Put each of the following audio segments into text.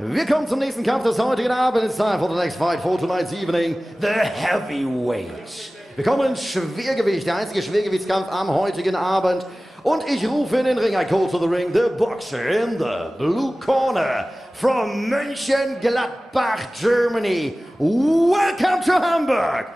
Wir kommen zum nächsten Kampf des heutigen Abends. It's time for the next fight for tonight's evening. The Heavyweight. Wir kommen ins Schwergewicht, der einzige Schwergewichtskampf am heutigen Abend. Und ich rufe in den Ring, I call to the ring, the boxer in the blue corner from Mönchengladbach, Germany. Welcome to Hamburg,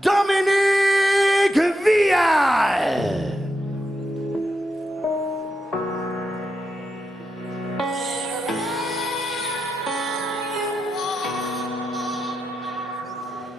Dominic Vial.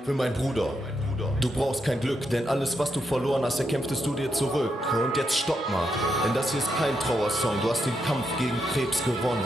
Für meinen Bruder. Du brauchst kein Glück, denn alles, was du verloren hast, erkämpftest du dir zurück. Und jetzt stopp mal, denn das hier ist kein Trauersong. Du hast den Kampf gegen Krebs gewonnen.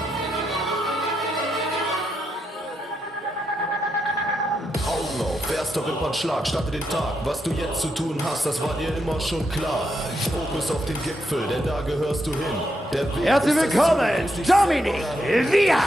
Augen auf, erster Wimpernschlag, starte den Tag. Was du jetzt zu tun hast, das war dir immer schon klar. Fokus auf den Gipfel, denn da gehörst du hin. Herzlich willkommen, Ziel, Dominic Vial.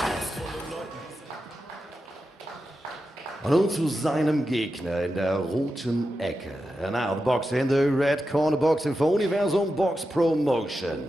Und nun zu seinem Gegner in der roten Ecke. And now the boxer in the red corner boxing for Universum Box Promotion.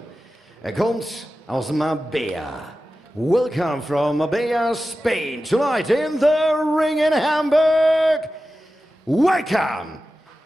Er kommt aus Marbella. Welcome from Marbella, Spain. Tonight in the ring in Hamburg. Welcome,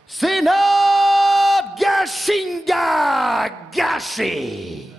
Senat Gashinga Gashi.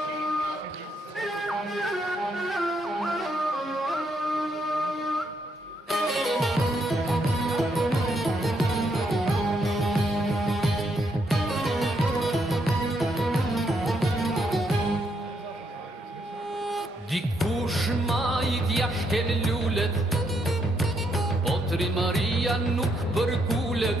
Maria nuk përkullet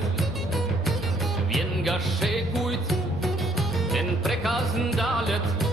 Vjen nga shekujt në prekaz ndalet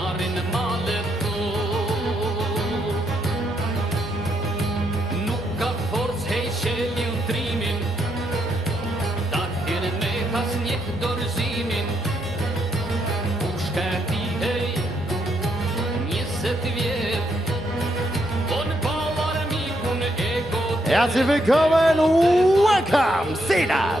Herzlich willkommen, welcome, Senat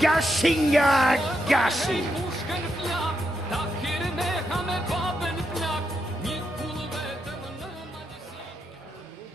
Gashinga Gashi.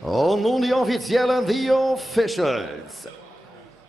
Und nun die Offiziellen, the officials.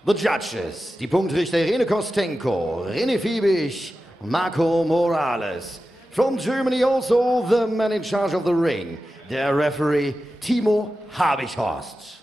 The judges, die Punktrichter Irene Kostenko, René Fiebig, Marco Morales. From Germany also the man in charge of the ring, der Referee Timo Habichhorst.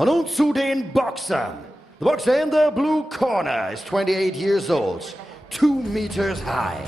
Und nun zu den Boxern. The boxer in the blue corner is 28 years old, 2 meters high,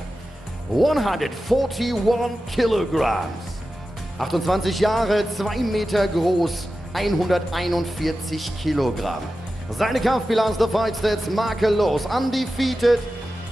141 kilograms. 28 Jahre, 2 Meter groß, 141 Kilogramm. Seine Kampfbilanz, the fight stats, makellos, undefeated,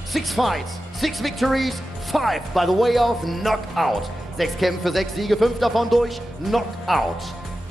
6 fights, 6 victories, 5 by the way of Knockout. 6 Kämpfe, 6 Siege, 5 davon durch Knockout.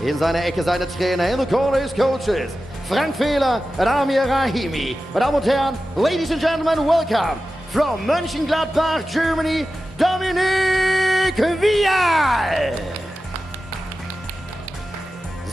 In seiner Ecke seine Trainer, in the corner his coaches, Frank Fehler und Amir Rahimi. Meine Damen und Herren, ladies and gentlemen, welcome from Mönchengladbach, Germany, Dominic Vial.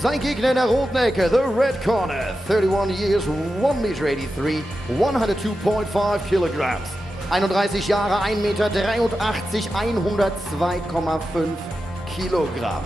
Sein Gegner in der roten Ecke, the red corner, 31 years, 1 meter 83, 102.5 kilograms. 31 Jahre, 1 Meter 83, 102,5 Kilogramm.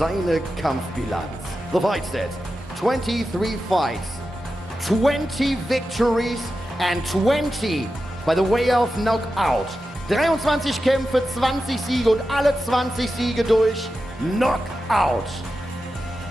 Seine Kampfbilanz. The fight stats, 23 fights, 20 victories and 20 by the way of knockout. 23 Kämpfe, 20 Siege und alle 20 Siege durch Knockout.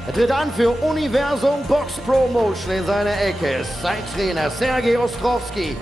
Er tritt an für Universum Box Promotion in seiner Ecke. ist Sein Trainer Sergei Ostrowski,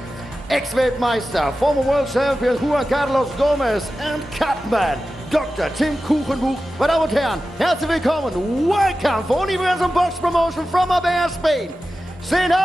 Ex-Weltmeister, former World Champion Juan Carlos Gomez und Cutman Dr. Tim Kuchenbuch. Meine Damen und Herren, herzlich willkommen. Welcome for Universum Box Promotion from Marbella, Spain. Senat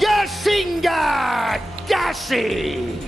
Gashinga Gashi.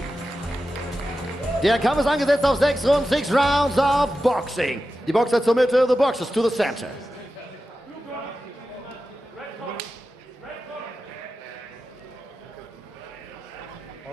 Der Kampf ist angesetzt auf sechs Runden, six rounds of boxing. Die Boxer zur Mitte, the boxers to the center.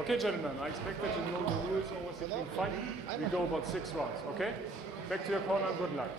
Okay, gentlemen, I expect that you know the rules always in fine. We go about six rounds, okay? Back to your corner good luck.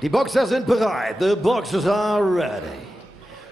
The boxers sind bereit. The boxers are ready.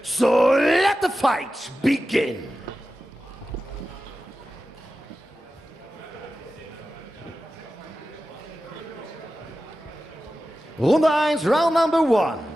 So let the fight begin. Runde 1, round number 1.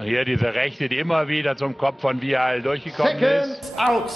Hier diese Rechte, die immer wieder zum Kopf von Vial durchgekommen ist. Second out.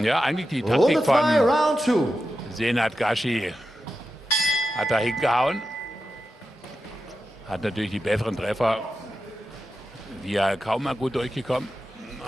Ja, eigentlich die Runde Taktik 2, von round 2. Senat Gashi hat da hingehauen. Hat natürlich die besseren Treffer. Vial kaum mal gut durchgekommen.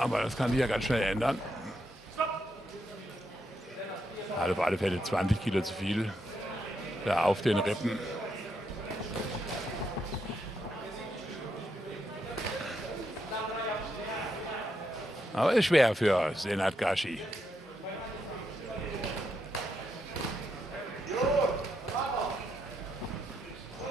Aber das kann sich ja ganz schnell ändern. Hat auf alle Fälle 20 Kilo zu viel. Da auf den Rippen. Aber ist schwer für Senat Gashi.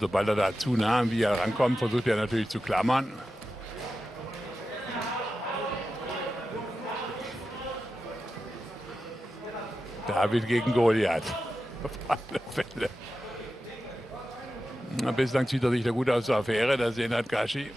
Sobald er da zu nah wie er rankommt, versucht er natürlich zu klammern. David gegen Goliath. Auf alle Fälle. Bislang zieht er sich da gut aus der Affäre, der Senat Gashi.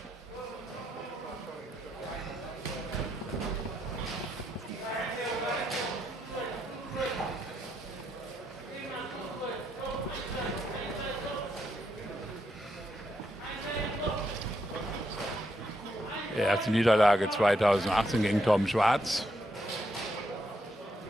Erste Niederlage 2018 gegen Tom Schwarz.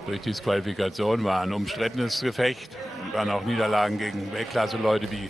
Durch Disqualifikation war ein umstrittenes Gefecht. Und dann auch Niederlagen gegen Weltklasse-Leute wie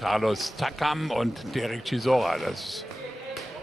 Carlos Takam und Derek Chisora. Das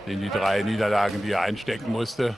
sind die drei Niederlagen, die er einstecken musste.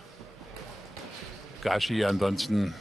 Gashi ansonsten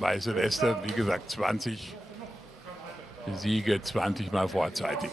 weiße Weste, wie gesagt 20 Siege, 20 Mal vorzeitig.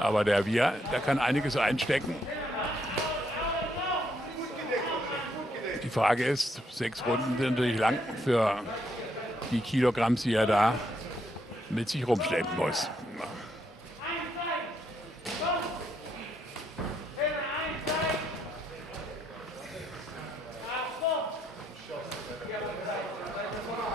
Aber der Wir, der kann einiges einstecken. Die Frage ist, sechs Runden sind natürlich lang für die Kilogramms, die er da mit sich rumschleppen muss.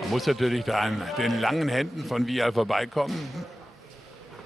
Man muss natürlich da an den langen Händen von Vial vorbeikommen.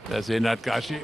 Der Senat Gashi.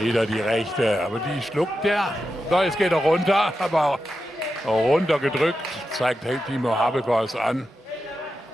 Wieder rechte, aber die schluckt er. So, jetzt geht er runter, aber runtergedrückt, zeigt Timo Habekors an.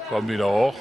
Kommt wieder hoch.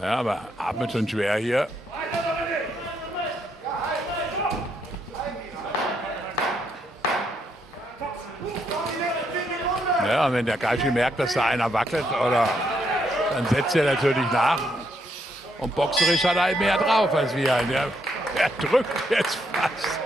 Ja, aber atmet schon schwer hier. Ja, und wenn der Gashi merkt, dass da einer wackelt, oder, dann setzt er natürlich nach. Und boxerisch hat er mehr drauf als wir. Der, der drückt jetzt fast.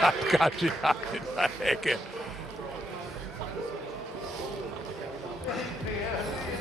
Hat Gashi in der Ecke.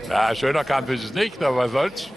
Ja, schöner Kampf ist es nicht, aber was soll's.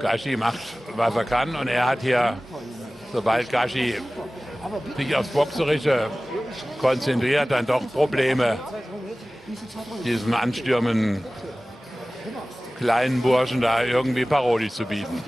Gashi macht, was er kann und er hat hier, sobald Gashi sich aufs Boxerische konzentriert, dann doch Probleme, diesem anstürmenden kleinen Burschen da irgendwie Paroli zu bieten.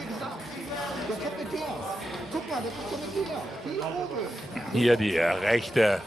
Hier die rechte,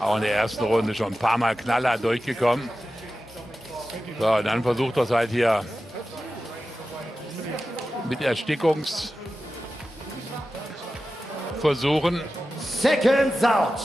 auch in der ersten Runde schon ein paar Mal knaller durchgekommen. So, dann versucht er es halt hier mit Erstickungsversuchen. Seconds out.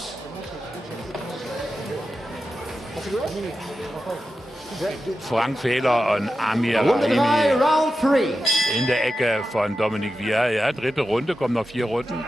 Frank Fehler und Amir Runde 3, Rahimi Round 3. in der Ecke von Dominik Vier. Ja, dritte Runde, kommen noch vier Runden.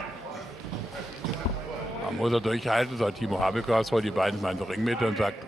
Muss er durchhalten, sagt Timo Habekers, holt die beiden mal in den Ring mit und sagt,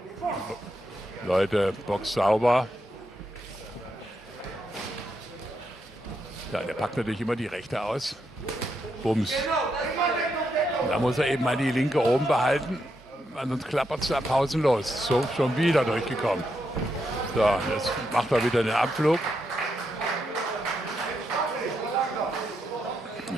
Leute, Box sauber. Ja, der packt natürlich immer die rechte aus. Bums. Da muss er eben mal die linke oben behalten, sonst klappert es da pausenlos. So, schon wieder durchgekommen. So, jetzt macht er wieder den Abflug.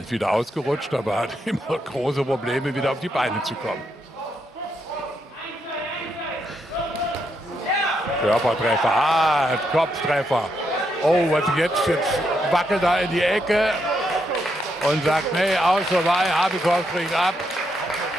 Ist wieder ausgerutscht, aber hat immer große Probleme, wieder auf die Beine zu kommen. Körpertreffer, ah, Kopftreffer. Oh, was jetzt? Jetzt wackelt er in die Ecke und sagt, nee, aus vorbei, Habikor springt ab.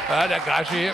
Ja, der Gashi.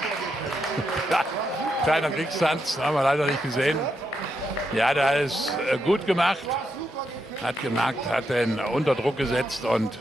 Kleiner Kriegstanz, haben wir leider nicht gesehen. Ja, der ist äh, gut gemacht. Hat gemerkt, hat den unter Druck gesetzt und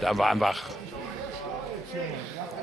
da war einfach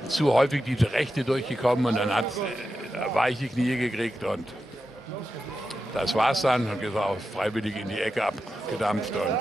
zu häufig die rechte durchgekommen und dann hat äh, weiche Knie gekriegt und das war's dann und ist auch freiwillig in die Ecke abgedampft und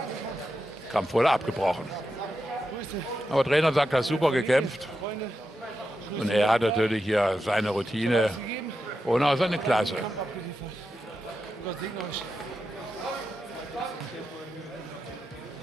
Kampf wurde abgebrochen. Aber Trainer sagt, er hat super gekämpft. Und er hat natürlich hier seine Routine und auch seine Klasse.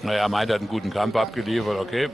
Naja, er hat einen guten Kampf abgeliefert, okay.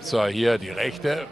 So, hier die rechte.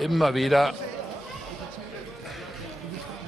Immer wieder.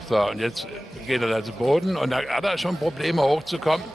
So, und jetzt geht er da zu Boden und da hat er schon Probleme hochzukommen.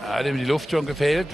Da hat ihm die Luft schon gefehlt.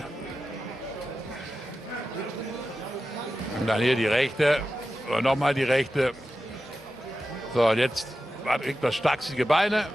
Und dann hier die rechte und nochmal die rechte. So, und jetzt kriegt er stachsige Beine,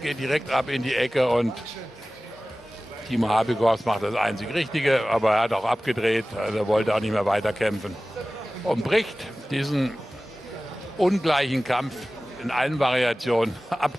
geht direkt ab in die Ecke und Timo Habigors macht das einzig Richtige, aber er hat auch abgedreht, also er wollte auch nicht mehr weiterkämpfen. Und bricht diesen ungleichen Kampf in allen Variationen ab.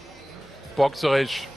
Boxerisch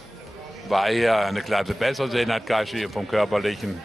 war er eine Klasse besser, Senat Gashi vom körperlichen,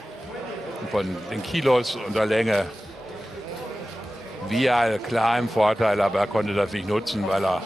von den Kilos und der Länge. Vial klar im Vorteil, aber er konnte das nicht nutzen, weil er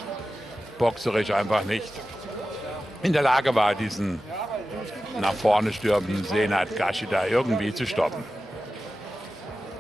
boxerisch einfach nicht in der Lage war, diesen nach vorne stürmenden Senat Gashi da irgendwie zu stoppen.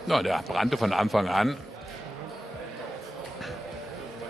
No, der brannte von Anfang an.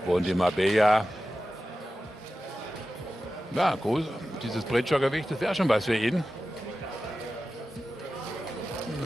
Wohnt in Marbella. Ja, groß, dieses Bridger-Gewicht, das wäre schon was für ihn.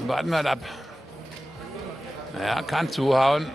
Warten wir ab. Ja, kann zuhauen,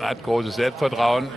hat großes Selbstvertrauen.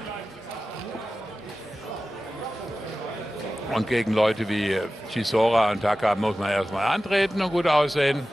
Und gegen Leute wie Chisora und Taka muss man erstmal antreten und gut aussehen.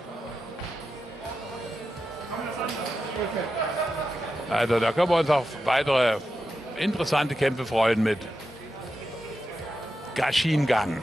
Also da können wir uns auf weitere interessante Kämpfe freuen mit Gashin Gang.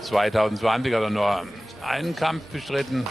2020 hat er nur einen Kampf bestritten.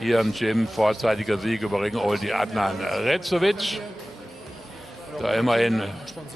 Hier im Gym vorzeitiger Sieg über Ring Oldi Adnan Rezovic. Da immerhin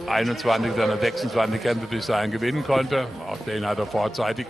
21 seiner 26 Kämpfe bis dahin gewinnen konnte. Auch den hat er vorzeitig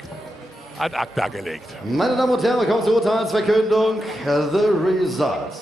ad acta gelegt. Meine Damen und Herren, kommt zur Urteilsverkündung. The results.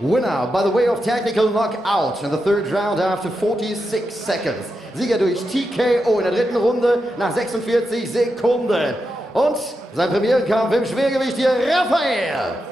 Winner by the way of technical knockout in the third round after 46 seconds. Sieger durch TKO in der dritten Runde nach 46 Sekunden. Und sein Premierenkampf im Schwergewicht hier Raphael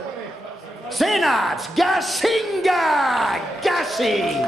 Senat Gashinga Gashi.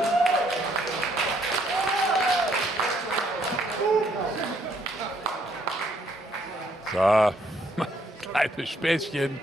So, kleines Späßchen.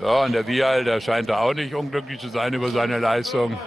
Ja, und der Vial, der scheint da auch nicht unglücklich zu sein über seine Leistung.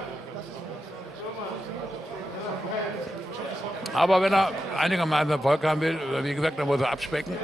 Aber wenn er einigermaßen Erfolg haben will, wie gesagt, dann muss er abspecken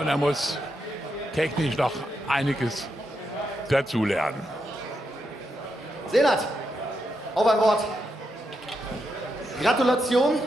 und er muss technisch noch einiges dazulernen. Senat, auf ein Wort. Gratulation.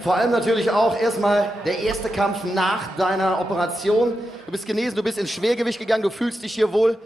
Vor allem natürlich auch erstmal der erste Kampf nach deiner Operation. Du bist genesen, du bist ins Schwergewicht gegangen, du fühlst dich hier wohl.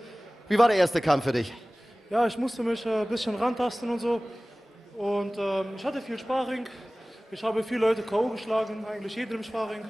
Wie war der erste Kampf für dich? Ja, ich musste mich äh, ein bisschen rantasten und so. Und ähm, ich hatte viel Sparring. Ich habe viele Leute K.O. geschlagen, eigentlich jeden im Sparring.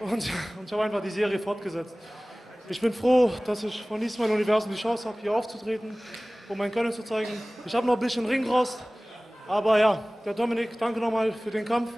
Und, und ich habe einfach die Serie fortgesetzt. Ich bin froh, dass ich von Ismail Universum die Chance habe, hier aufzutreten, um mein Können zu zeigen. Ich habe noch ein bisschen Ringrost. Aber ja, der Dominik, danke nochmal für den Kampf.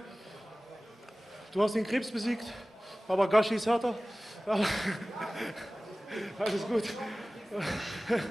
Du hast den Krebs besiegt, aber Gashi ist härter. Alles gut.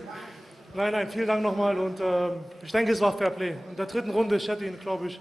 Nein, nein, vielen Dank nochmal und ähm, ich denke, es war Fair Play. In der dritten Runde, ich hätte ihn, glaube ich,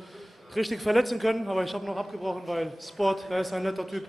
richtig verletzen können, aber ich habe noch abgebrochen, weil Sport, er ist ein netter Typ.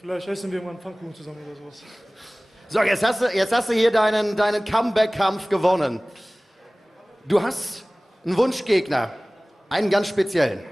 Vielleicht essen wir mal einen Pfannkuchen zusammen oder sowas. So, jetzt hast du, jetzt hast du hier deinen, deinen Comeback-Kampf gewonnen. Du hast einen Wunschgegner, einen ganz speziellen.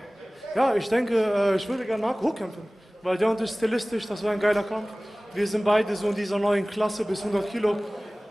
Ja, ich denke, äh, ich würde gerne Marco kämpfen, weil der und ich stilistisch, das wäre ein geiler Kampf. Wir sind beide so in dieser neuen Klasse bis 100 Kilo.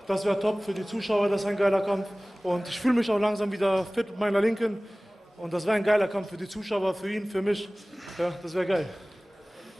Das wäre top für die Zuschauer, das ist ein geiler Kampf. Und ich fühle mich auch langsam wieder fit mit meiner Linken. Und das wäre ein geiler Kampf für die Zuschauer, für ihn, für mich. Ja, das wäre geil.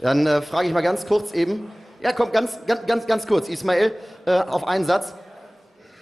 Dann äh, frage ich mal ganz kurz eben. Ja, komm, ganz, ganz, ganz, ganz kurz, Ismail, äh, auf einen Satz.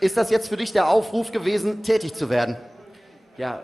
Ist das jetzt für dich der Aufruf gewesen, tätig zu werden? ja,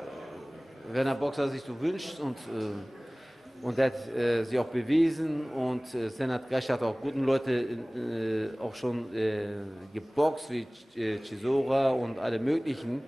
wenn ein Boxer sich so wünscht und, äh, und er hat äh, sich auch bewiesen und äh, Senat Gash hat auch guten Leute äh, auch schon äh, geboxt, wie äh, Chisora und alle möglichen.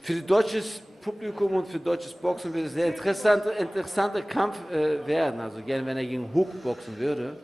Für deutsches Publikum und für deutsches Boxen wird es ein sehr interessanter, interessanter Kampf äh, werden. Also gerne, wenn er gegen Hook boxen würde.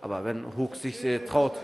Aber wenn Hook sich äh, traut,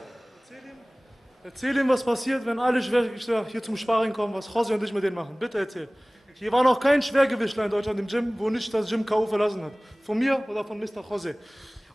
Erzähl ihm, was passiert, wenn alle Schwergewichtler hier zum Sparring kommen, was Jose und ich mit denen machen. Bitte erzähl. Hier war noch kein Schwergewichtler in Deutschland im Gym, wo nicht das Gym K.O. verlassen hat. Von mir oder von Mr. Jose.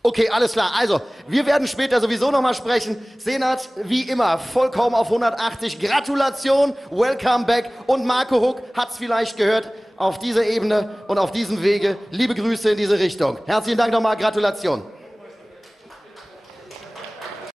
Okay, alles klar. Also, wir werden später sowieso nochmal sprechen. Senat, wie immer, vollkommen auf 180. Gratulation, welcome back. Und Marco Huck hat's vielleicht gehört auf dieser Ebene und auf diesem Wege. Liebe Grüße in diese Richtung. Herzlichen Dank nochmal, Gratulation.